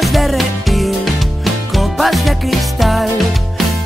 de reír, copas de cristal,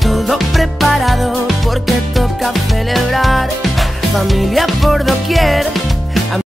todo preparado porque toca celebrar, familia por doquier